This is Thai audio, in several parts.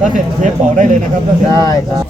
ถ้าเสร็จเชฟบอกได้เลยนะครับถ้าเสร็จได้ครับ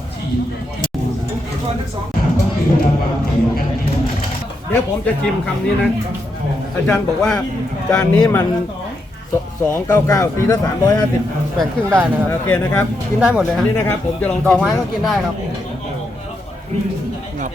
เดี๋ยวผมจะชิมคำนี้นะ อาจารย์บอกว่าจานนี้มันสองเก้าเก้าตีละสามร้อยห้าสิบแบ่งครึ่งได้นะครับ โอเคนะครับ กินได้หมดเลยอัฮะนนี้นะครับ ผมจะลองดอกไม้ก็กินได้ครับงับ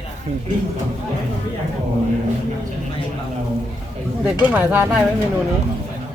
เด็กรุ่นใหม่ทานได้ไหมเมนูนี้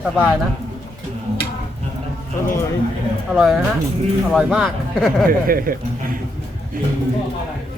สบายนะ อร่อยอร่อยนะฮะอร่อยมาก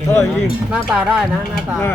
อร่อยจริงหน้าตาได้นะหน้าตา ได้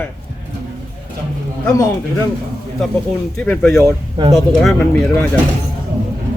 ถ้ามองถึงเรื่องสรรพคุณที่เป็นประโยชน์อ่าต่อสุขภาพมันมีอะไรบ้างอาจารย์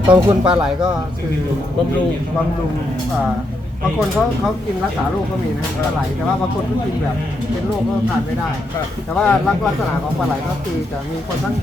ขอบคุณปลาไหลก็คือบำรุงบำรุงอ่า บางคนเขาเขากินรักษาโรคก็มีนะปลาไหล แต่ว่าบางคนก็กินแบบเป็นโรคก็ทานไม่ได้ครับแต่ว่าลักลักษณะของปลาไหลก็คือจะมีคนทั้ง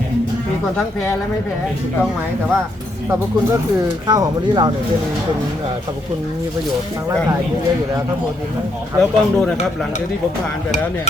มีคนทั้งแพ้และไม่แพ้ถูกต้องไหมแต่ว่าสรรพคุณก็คือข้าวหอมมะลิเราเนี่ยเป็นเป็นเอ่อสรรพคุณมีประโยชน์ทางร่างกายเยอะอยู่แล้วทั้งโปรตีนทั้ง แล้วกล้องดูนะครับ หลังจากที่ผมทานไปแล้วเนี่ย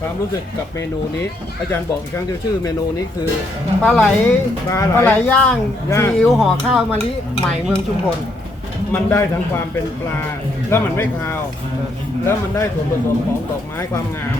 ความรู้สึกกับเมนูนี้ อาจารย์บอกอีกครั้งที่ชื่อเมนูนี้คือ ปลาไหลปลาไหลปลาไหลย่างย่าง ซีอิ๊วห่อข้าวมะลิใหม่เมืองชุมพล มันได้ทั้งความเป็นปลา แล้วมันไม่คาว แล้วมันได้ส่วนผสมของดอกไม้ความงาม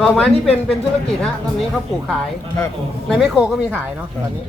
ดอกไม้นี่เป็นเป็นธุรกิจฮะตอนนี้เขาปลูกขาย ครับในแมคโครก็มีขายเนาะตอนนี้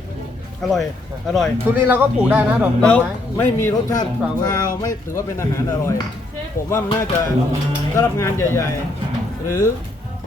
อร่อย อร่อย ทุเรียนเราก็ปลูกได้นะดอกดอแล้กวไม้ ไม่มีรสชาติคาวไม่ถือว่าเป็นอาหารอร่อย ผมว่ามันน่าจะสำหรับงานใหญ่ๆ หรือ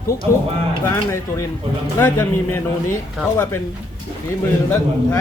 ทุกๆร้านในตุรินทร์น่าจะมีเมนูนี้เพราะว่าเป็นฝีมือและใช้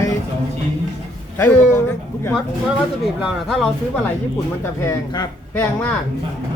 ใช้อุคืปอกรณ์ได้ทุกอย่าง วัตวัตถุดิบเรานะถ้าเราซื้อปลาไหลญี่ปุ่นมันจะแพง ครับ แพงมาก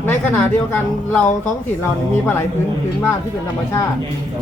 ในขณะเดียวกันเราท้องถิ่นเราเนี่ยมีปลาไหลพื้นพื้นบ้านที่เป็นธรรมชาติ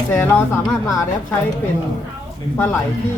แต่เราสามารถมาแดปใช้เป็นปลาไหลที่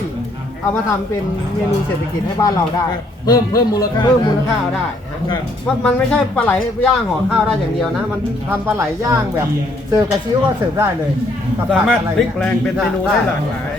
เอามาทำเป็นเมนูเศรษฐกิจให้บ้านเราได้ครับเพิ่มเพิ่มมูลค่าเพิ่มมูลค่าเอาได้ครับว่ามันไม่ใช่ปลาไหลย่างห่อข้าวได้อย่างเดียวนะ มันทำปลาไหลย่างแบบเสิร์ฟกับชิ้วก็เสิร์ฟได้เลยกับสามารถผักอะพลิกแปลงเป็นเมนูได้หลากหลาย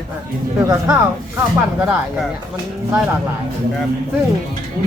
เสิร์ฟกับข้าวข้าวปั้นก็ได้อย่างเงี้ยมันได้หลากหลาย ครับ ซึ่ง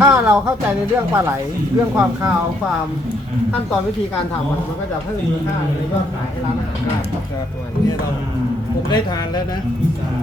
ถ้าเราเข้าใจในเรื่องปลาไหล เรื่องความคาวความขั้นตอนวิธีการทำมันมันก็จะเพิ่มมูลค่าในยอดขายให้ร้านอาหารได้ครับเนี่ยเราผมได้ทานแล้วนะ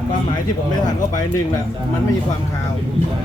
ความหมายที่ผมได้ทานเข้าไปหนึ่งแหละมันไม่มีความคาว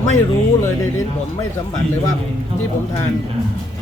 ไม่รู้เลยในลิ้นผมไม่สัมผัสเลยว่าที่ผมทาน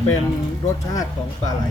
เป็นรสชาติของปลาไหล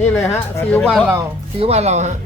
นี่เลยฮะซีอิ๊วบ้านเราซีอิ๊วบ้านเราฮะ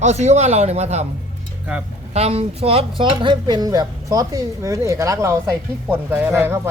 เอาซีอิ๊วบ้านเราเนี่ยมาทำครับ ทำซอสซอสให้เป็นแบบซอสที่เป็นเอกลักษณ์เราใส่พริกป่นใส่อะไรเข้าไป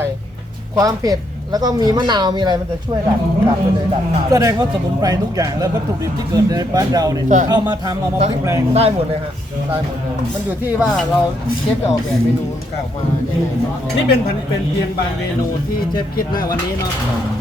ความเผ็ด แล้วก็มีมะนาวมีอะไรมันจะช่วยดับดับไปเลยดับขาวแสดงว่าสมุนไพรทุกอย่างและวัตถุดิบที่เกิดในบ้านเราเนี่ยใช่ เอามาทำเอามาพลิกแปลง ได้หมดเลยฮะได้หมดเลยมันอยู่ที่ว่าเราเชฟจะออกแบบเมนูออกมายังไงนี่เป็นพันเป็นเพียงบางเมนูที่เชฟคิดหน้าวันนี้เนาะ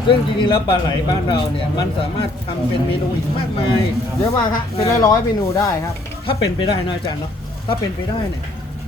ซึ่งจริงๆแล้วปลาไหลบ้านเราเนี่ยมันสามารถทำเป็นเมนูอีกมากมาย เยอะมากครับเป็นร้อยๆเมนูได้ครับ ถ้าเป็นไปได้นะอาจารย์เนาะ ถ้าเป็นไปได้เนี่ย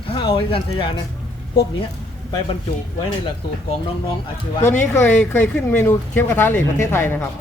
ถ้าเอาอาจารย์ชยานะ พวกเนี้ย ไปบรรจุไว้ในหลักสูตรของน้องๆอาชีวะตัวนี้เคยเคยขึ้นเมนูเชฟกระทะเหล็กประเทศไทยนะครับ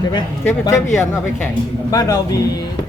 ใช่ไหมเชฟเชฟเอียนเอาไปแข่งบ้านเรามี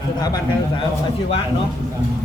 สถาบันการศึกษาอาชีวะเนาะ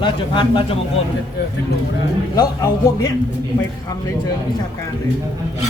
ราชพัฒราชมงคลเทคโนโลยีแล้วเอาพวกเนี้ยไปทำในเชิงวิชาการเลย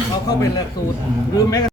เอาเข้าเป็นหลักสูตรหรือแม้กระทั่ง